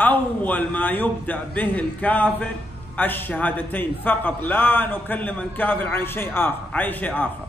أول ما يبدأ به الكافر الشهادتين فقط لا نكلم الكافر عن شيء آخر عن شيء آخر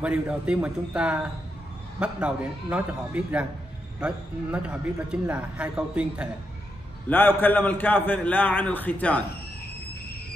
và điều đầu tiên mà chúng ta bắt đầu để nói cho họ biết rằng đó nói cho họ biết đó chính là hai câu tuyên thệ لا يكلم الكافر لا عن الختان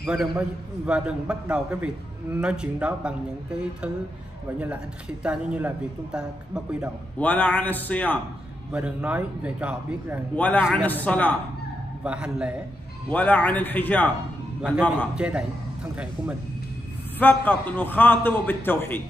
và đừng bao và đừng bắt đầu cái việc nói chuyện đó bằng những cái thứ gọi như là anh khi ta như là việc chúng ta bắt quy đầu ولا عن الصيام và đừng nói về cho họ biết rằng ولا عن siam là thế الصلاة nào và hành lễ ولا عن الحجاب và cái المرأة việc che đậy thân thể của mình فقط نخاطب بالتوحيد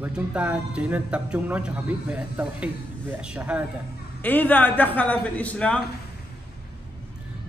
và chúng ta chỉ nên tập trung nói cho họ biết về tawhid về shahada إذا دخل في الإسلام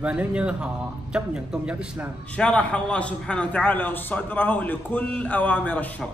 và nếu như họ chấp nhận tôn giáo Islam شرح الله سبحانه وتعالى صدره لكل أوامر الشرع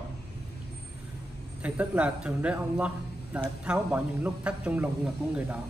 thì tức là thượng đế Allah đã tháo bỏ những nút thắt trong lòng ngực của người đó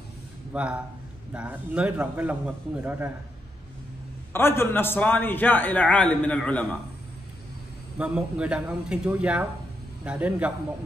và đã nới rộng cái lòng ngực của người đó ra رجل نصراني جاء إلى عالم من العلماء và một người đàn ông thiên chúa giáo đã đến gặp một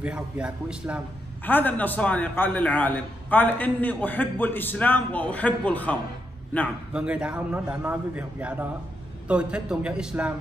vị học giả của Islam هذا النصراني قال للعالم قال إني أحب الإسلام وأحب الخمر نعم và người đàn ông nó đã nói với vị học giả đó tôi thích tôn giáo Islam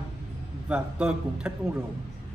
và tôi cũng thích uống rượu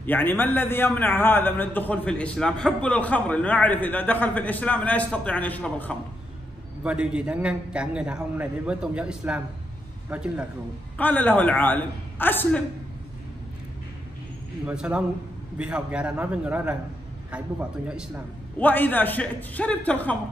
يعني ما الذي يمنع هذا من الدخول في الإسلام حب للخمر لأنه يعرف إذا دخل في الإسلام لا يستطيع أن يشرب الخمر và điều gì đã ngăn cản người đàn ông này đến với tôn giáo Islam đó chính là rượu قال له العالم أسلم và sau đó vị học giả đã nói với người đó rằng hãy bước vào tôn giáo Islam وإذا شئت شربت الخمر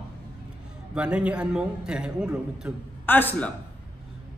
và nếu như anh muốn thì hãy uống rượu bình thường أسلم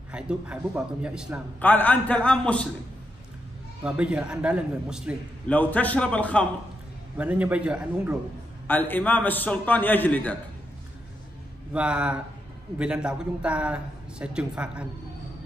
hãy bước hãy bước vào tôn giáo Islam قال أنت الآن مسلم và bây giờ anh đã là người Muslim لو تشرب الخمر và nếu như bây giờ anh uống rượu الإمام السلطان يجلدك và vị lãnh đạo của chúng ta sẽ trừng phạt anh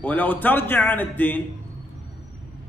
ولو ترجع عن الدين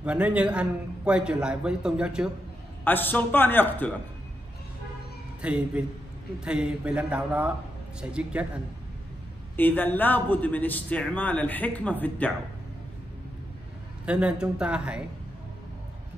và nếu như anh quay trở lại với tôn giáo trước السلطان يقتلك thì vị thì vị lãnh đạo đó sẽ giết chết anh إذا لابد من استعمال الحكمة في الدعوة thế nên chúng ta hãy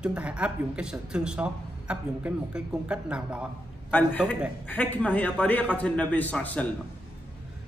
chúng ta hãy áp dụng cái sự thương xót áp dụng cái một cái cung cách nào đó thật là tốt đẹp الحكمة هي طريقة النبي صلى الله عليه وسلم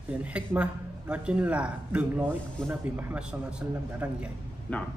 thì hikmah đó chính là đường lối của Nabi Muhammad sallallahu alaihi wasallam đã răng dạy نعم